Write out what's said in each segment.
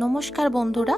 নমস্কার বন্ধুরা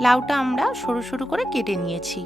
লাউটা আমরা সরু সরু করে কেটে নিয়েছি।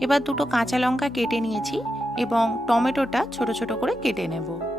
এবার দুটো কাঁচা লঙ্কা কেটে নিয়েছি এবং টমেটোটা ছোট ছোট করে কেটে নেব।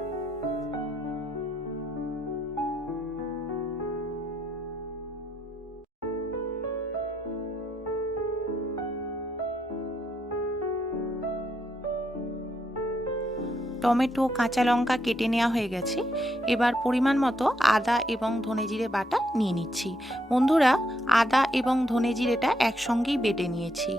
টমেটো, কাঁচা লঙ্কা কেটে নেওয়া হয়ে গেছে। এবার পরিমাণ মতো আদা এবং ধনে জিরে বাটা নিয়ে নিচ্ছি। বন্ধুরা, আদা এবং ধনে জিরেটা একসঙ্গেই বেটে নিয়েছি।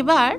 এবার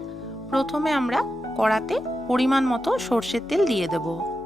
প্রথমে আমরা কড়াতে পরিমাণ মতো সর্ষের তেল দিয়ে দেব।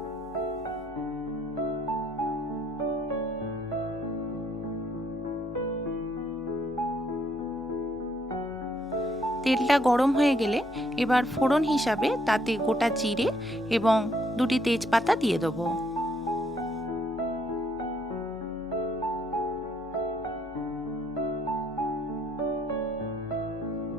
তেলটা গরম হয়ে গেলে এবার ফোড়ন হিসাবে তাতে গোটা জিরে এবং দুটি তেজপাতা দিয়ে দেবো।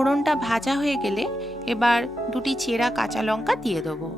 ফোড়নটা ভাজা হয়ে গেলে এবার দুটি চেরা কাঁচা লঙ্কা দিয়ে দেবো।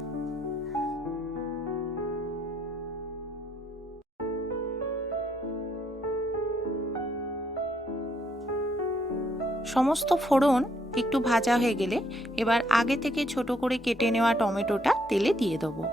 সমস্ত ফোড়ন একটু ভাজা হয়ে গেলে এবার আগে থেকে ছোট করে কেটে নেওয়া টমেটোটা তেলে দিয়ে দেবো।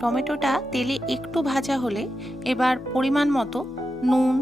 টমেটোটা তেলে একটু ভাজা হলে এবার পরিমাণ মতো নুন,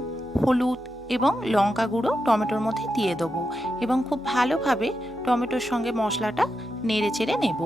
হলুদ এবং লঙ্কা গুঁড়ো টমেটোর মধ্যে দিয়ে দেবো এবং খুব ভালোভাবে টমেটোর সঙ্গে মশলাটা নেড়ে চেড়ে নেব।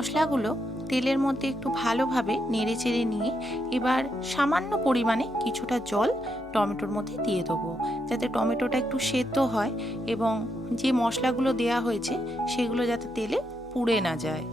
মশলাগুলো তেলের মধ্যে একটু ভালোভাবে নেড়ে চেড়ে নিয়ে এবার সামান্য পরিমাণে কিছুটা জল টমেটোর মধ্যে দিয়ে দেবো। যাতে টমেটোটা একটু সেদ্ধ হয় এবং যে মশলাগুলো দেয়া হয়েছে সেগুলো যাতে তেলে পুড়ে না যায়।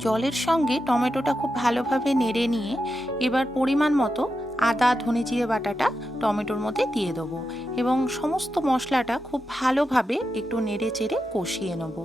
জলের সঙ্গে টমেটোটা খুব ভালোভাবে নেড়ে নিয়ে এবার পরিমাণ মতো আদা ধনে জিরে বাটাটা টমেটোর মধ্যে দিয়ে দেবো এবং সমস্ত মশলাটা খুব ভালোভাবে একটু নেড়ে চেড়ে কষিয়ে নেব।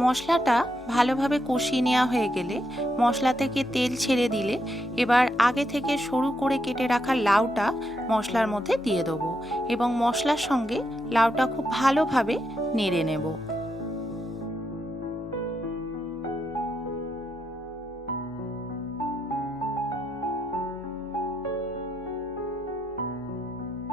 মশলাটা ভালোভাবে কষিয়ে নেওয়া হয়ে গেলে মশলা থেকে তেল ছেড়ে দিলে এবার আগে থেকে সরু করে কেটে রাখা লাউটা মশলার মধ্যে দিয়ে দেবো এবং মশলার সঙ্গে লাউটা খুব ভালোভাবে নেড়ে নেব।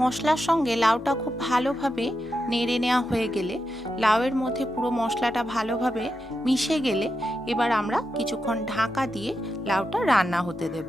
মশলার সঙ্গে লাউটা খুব ভালোভাবে নেড়ে নেওয়া হয়ে গেলে লাউয়ের মধ্যে পুরো মশলাটা ভালোভাবে মিশে গেলে এবার আমরা কিছুক্ষণ ঢাকা দিয়ে লাউটা রান্না হতে দেব।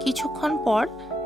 কিছুক্ষণ পর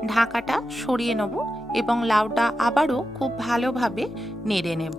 ঢাকাটা সরিয়ে নেব এবং লাউটা আবারও খুব ভালোভাবে নেড়ে নেব।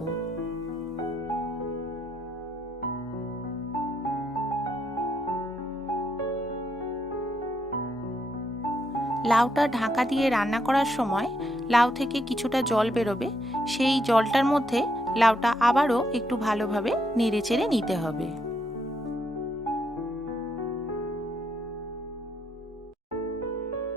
লাউটা ঢাকা দিয়ে রান্না করার সময় লাউ থেকে কিছুটা জল বেরোবে, সেই জলটার মধ্যে লাউটা আবারও একটু ভালোভাবে নেড়ে চেড়ে নিতে হবে।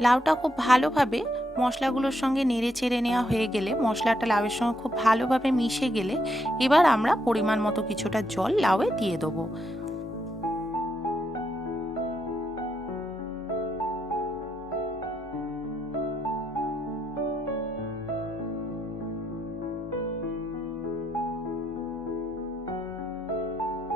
লাউটা খুব ভালোভাবে মশলাগুলোর সঙ্গে নেড়ে চেড়ে নেওয়া হয়ে গেলে মশলাটা লাউয়ের সঙ্গে খুব ভালোভাবে মিশে গেলে এবার আমরা পরিমাণ মতো কিছুটা জল লাউয়ে দিয়ে দেবো।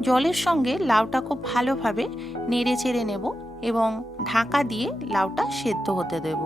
জলের সঙ্গে লাউটা খুব ভালোভাবে নেড়ে চেড়ে নেব এবং ঢাকা দিয়ে লাউটা সেদ্ধ হতে দেব।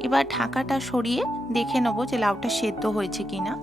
এবার ঢাকাটা সরিয়ে দেখে নেব যে লাউটা সেদ্ধ হয়েছে কিনা।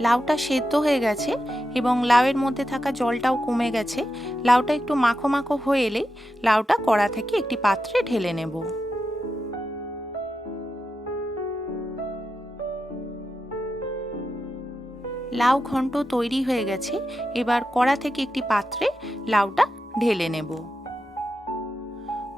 লাউটা সেদ্ধ হয়ে গেছে এবং লাউয়ের মধ্যে থাকা জলটাও কমে গেছে। লাউটা একটু মাখো মাখো হয়ে এলেই লাউটা কড়া থেকে একটি পাত্রে ঢেলে নেব। লাউ ঘন্ট তৈরি হয়ে গেছে। এবার কড়া থেকে একটি পাত্রে লাউটা ঢেলে নেব।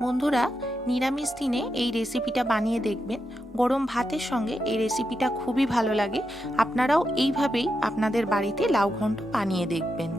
বন্ধুরা, নিরামিষ দিনে এই রেসিপিটা বানিয়ে দেখবেন। গরম ভাতের সঙ্গে এই রেসিপিটা খুবই ভালো লাগে। আপনারাও এইভাবেই আপনাদের বাড়িতে লাউ ঘন্ট বানিয়ে দেখবেন।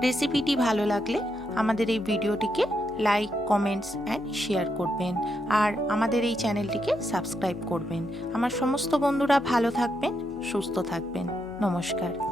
রেসিপিটি ভালো লাগলে আমাদের এই ভিডিওটিকে লাইক কমেন্টস অ্যান্ড শেয়ার করবেন। আর আমাদের এই চ্যানেলটিকে সাবস্ক্রাইব করবেন। আমার সমস্ত বন্ধুরা ভালো থাকবেন, সুস্থ থাকবেন। নমস্কার।